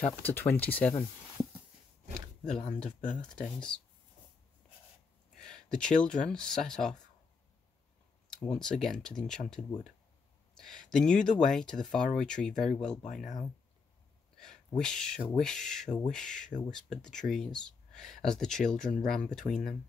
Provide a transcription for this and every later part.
Chapter 27 The Land of Birthdays. The children set off once again to the enchanted wood. They knew the way to the faraway tree very well by now. Wish a wish a wish whispered the trees as the children ran between them.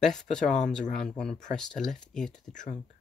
Beth put her arms around one and pressed her left ear to the trunk.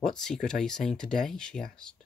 What secret are you saying today? she asked.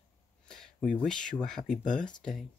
We wish you a happy birthday,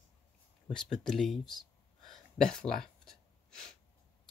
whispered the leaves. Beth laughed.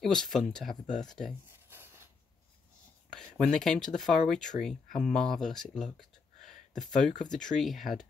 It was fun to have a birthday. When they came to the faraway tree, how marvellous it looked. The folk of the tree had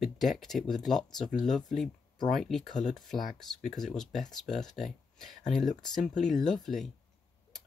bedecked it with lots of lovely, brightly coloured flags because it was Beth's birthday, and it looked simply lovely.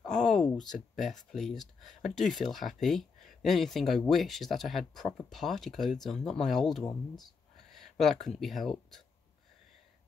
Oh, said Beth, pleased. I do feel happy. The only thing I wish is that I had proper party clothes on, not my old ones. But that couldn't be helped.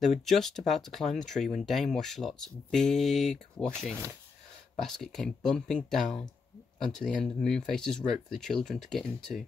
They were just about to climb the tree when Dame Washalot's big washing basket came bumping down onto the end of Moonface's rope for the children to get into.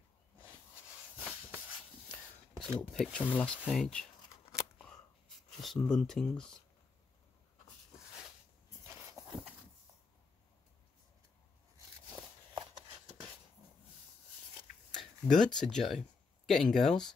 There's a little picture on the last page. Just some buntings. Good, said Joe. Get in, girls.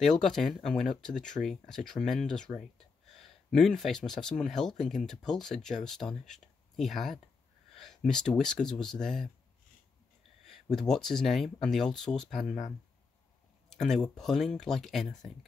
They all got in and went up to the tree at a tremendous rate. Moonface must have someone helping him to pull, said Joe, astonished. He had. Mr. Whiskers was there, with what's his name and the old saucepan man, and they were pulling like anything.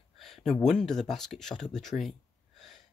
No wonder the basket shot up the tree.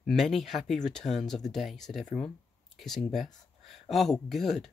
Many happy returns of the day, said everyone, kissing Beth. Oh, good.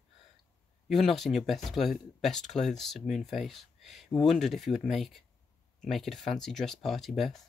You're not in your best, clo- best clothes, said Moonface. We wondered if you would make Make it a fancy dress party, Beth.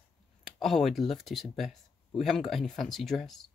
Oh, I'd love to, said Beth, but we haven't got any fancy dress.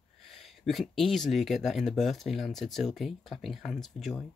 We can easily get that in the birthday land, said Silky, clapping hands for joy.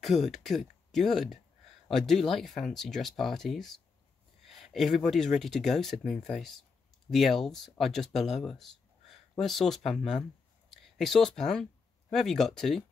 Good, good, good. I do like fancy dress parties. Everybody's ready to go, said Moonface. The elves are just below us. Where's Saucepan man? Hey, Saucepan, where have you got to?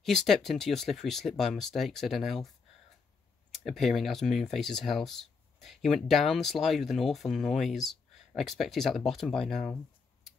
He stepped into your slippery slip by mistake, said an elf, appearing out of Moonface's house. He went down the slide with an awful noise. I expect he's at the bottom by now.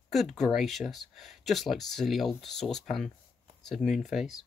Good gracious, just like silly old saucepan, said Moonface.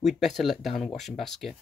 We'd better let down a washing basket,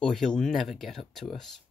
or he'll never get up to us.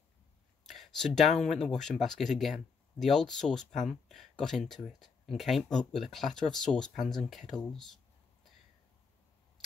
So down went the washing basket again. The old saucepan got into it, and came up with a clatter of saucepans and kettles.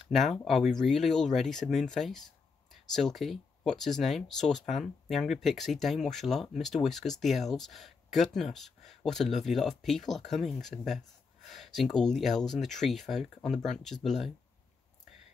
Now, are we really all ready? said Moonface. Silky, what's his name, Saucepan, the Angry Pixie, Dame Washalot, Mr. Whiskers, the elves. Goodness, what a lovely lot of people are coming, said Beth, seeing all the elves and the tree folk on the branches below.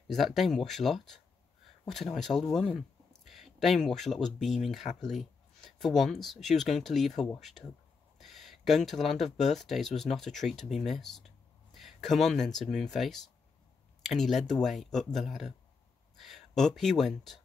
Is that Dame Washalot? What a nice old woman. Dame Washalot was beaming happily. For once, she was going to leave her wash tub. Going to the land of birthdays was not a treat to be missed. Come on then, said Moonface, and he led the way up the ladder. Up he went,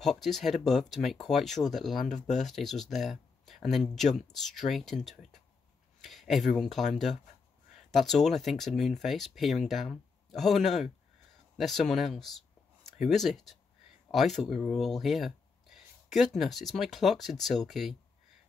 popped his head above to make quite sure that the land of birthdays was there, and then jumped straight into it. Everyone climbed up. That's all, I think, said Moonface, peering down. Oh no, there's someone else. Who is it? I thought we were all here. Goodness, it's my clock, said Silky.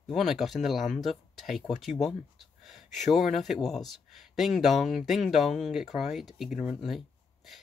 The one I got in the land of Take What You Want. Sure enough it was. Ding dong, ding dong, it cried ignorantly,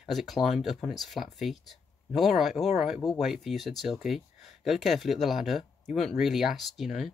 as it climbed up on its flat feet. All right, all right, we'll wait for you, said Silky. Go carefully up the ladder. You weren't really asked, you know.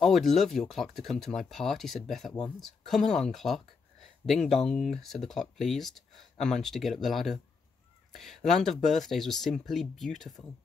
I would love your clock to come to my party, said Beth at once. Come along, clock. Ding dong, said the clock, pleased, and managed to get up the ladder. The land of birthdays was simply beautiful.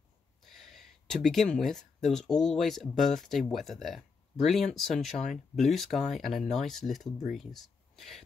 To begin with, there was always birthday weather there brilliant sunshine, blue sky, and a nice little breeze.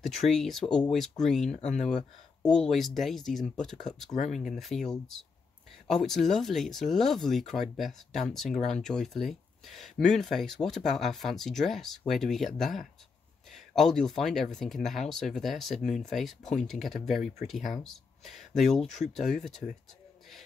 The trees were always green, and there were always daisies and buttercups growing in the fields. Oh, it's lovely, it's lovely, cried Beth, dancing around joyfully. Moonface, what about our fancy dress? Where do we get that? Oh, you'll find everything in the house over there, said Moonface, pointing at a very pretty house. They all trooped over to it.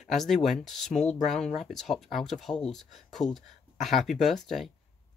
As they went, small brown rabbits hopped out of holes, called a happy birthday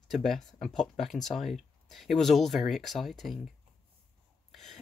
to Beth, and popped back inside. It was all very exciting.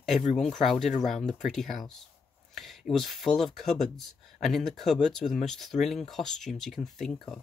Everyone crowded around the pretty house. It was full of cupboards and in the cupboards were the most thrilling costumes you can think of.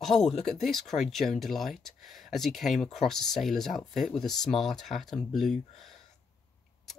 Oh, look at this, cried Joe in delight, as he came across a sailor's outfit with a smart hat and blue.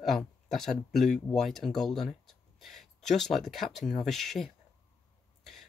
Oh, that had blue, white, and gold on it. Just like the captain of a ship.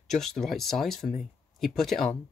Just the right size for me. He put it on.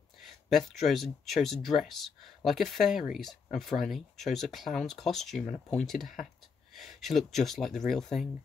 Beth chose a, chose a dress like a fairy's, and Franny chose a clown's costume and a pointed hat. She looked just like the real thing.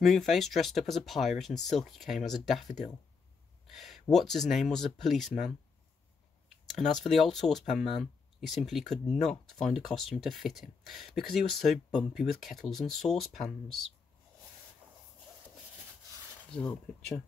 Moonface dressed up as a pirate, and Silky came as a daffodil. What's his name was a policeman, and as for the old saucepan man, he simply could not find a costume to fit him because he was so bumpy with kettles and saucepans. There's a little picture.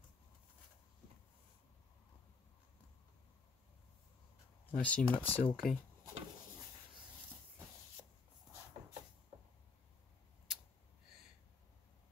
I assume that's Silky.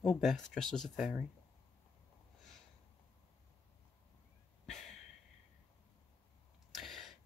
Or Beth dressed as a fairy.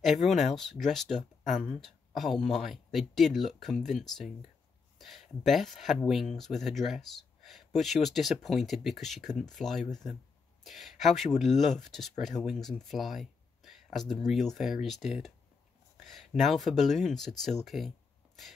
Everyone else dressed up and, oh my, they did look convincing. Beth had wings with her dress, but she was disappointed because she couldn't fly with them. How she would love to spread her wings and fly, as the real fairies did. Now for balloons, said Silky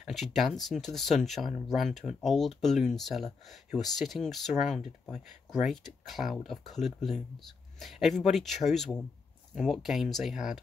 and she danced into the sunshine and ran to an old balloon seller who was sitting surrounded by great cloud of coloured balloons. Everybody chose one, and what games they had.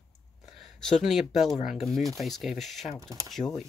Suddenly a bell rang and Moonface gave a shout of joy.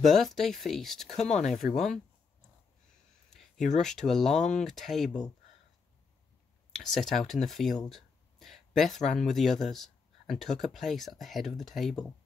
Birthday feast! Come on, everyone! He rushed to a long table set out in the field. Beth ran with the others and took a place at the head of the table.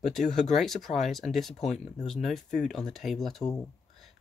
But to her great surprise and disappointment, there was no food on the table at all,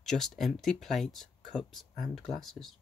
just empty plates, cups, and glasses.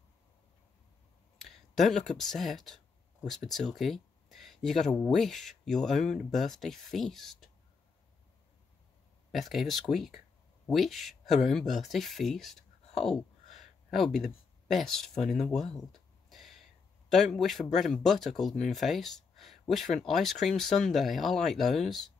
Don't look upset, whispered Silky. You gotta wish your own birthday feast. Beth gave a squeak. Wish her own birthday feast? Oh, that would be the best fun in the world. Don't wish for bread and butter, called Moonface. Wish for an ice cream sundae. I like those.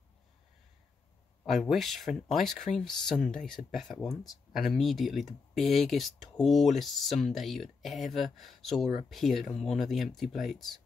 I wish for an ice cream sundae, said Beth at once, and immediately the biggest, tallest sundae you had ever saw appeared on one of the empty plates.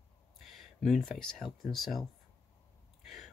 Moonface helped himself.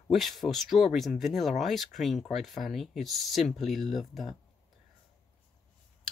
Wish for strawberries and vanilla ice cream, cried Fanny, who simply loved that.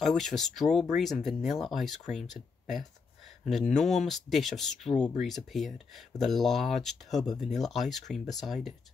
I wish for strawberries and vanilla ice cream, said Beth. An enormous dish of strawberries appeared, with a large tub of vanilla ice cream beside it.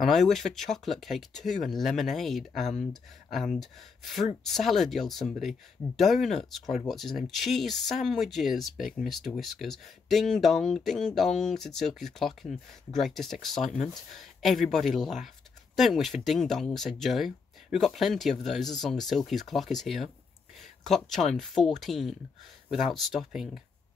And I wish for chocolate cake too, and lemonade, and and fruit salad, yelled somebody. Donuts, cried what's his name. Cheese sandwiches, begged Mr. Whiskers. Ding dong, ding dong, said Silky's clock in the greatest excitement. Everybody laughed. Don't wish for ding dong, said Joe. We've got plenty of those as long as Silky's clock is here. The clock chimed fourteen without stopping.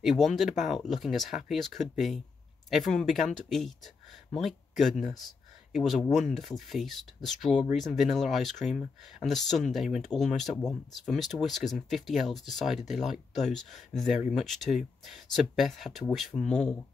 It wandered about, looking as happy as could be. Everyone began to eat. My goodness, it was a wonderful feast. The strawberries and vanilla ice cream and the sundae went almost at once, for Mr. Whiskers and fifty elves decided they liked those very much too. So Beth had to wish for more.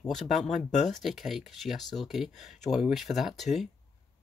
What about my birthday cake? she asked Silky. Shall I wish for that too?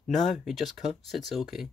No, it just comes, said Silky.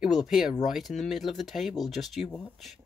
It will appear right in the middle of the table, just you watch.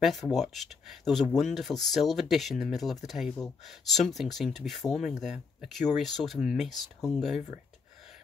Beth watched. There was a wonderful silver dish in the middle of the table. Something seemed to be forming there. A curious sort of mist hung over it.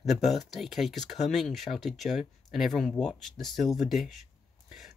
The birthday cake is coming, shouted Joe, and everyone watched the silver dish.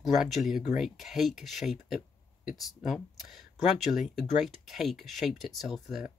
Gradually, a great cake shape uh, its no. Gradually, a great cake shaped itself there.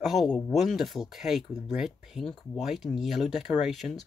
Oh, a wonderful cake with red, pink, white, and yellow decorations,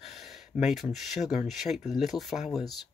made from sugar and shaped with little flowers.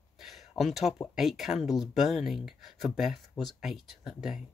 On top were eight candles burning, for Beth was eight that day.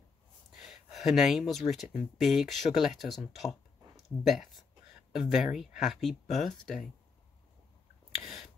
Her name was written in big sugar letters on top. Beth, a very happy birthday.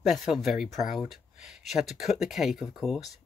Beth felt very proud. She had to cut the cake, of course.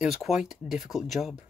It was quite a difficult job,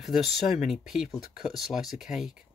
for there were so many people to cut a slice of cake.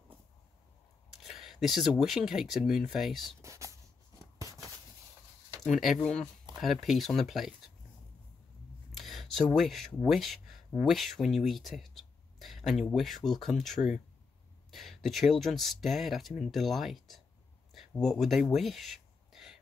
This is a wishing cake, said Moonface. When everyone had a piece on the plate. So wish, wish, wish when you eat it, and your wish will come true. The children stared at him in delight. What would they wish?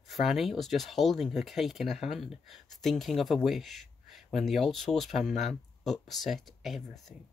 Franny was just holding her cake in her hand, thinking of a wish, when the old saucepan man upset everything.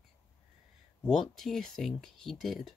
What do you think he did?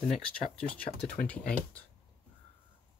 The next chapter is chapter 28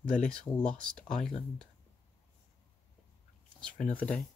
The Little Lost Island. That's for another day.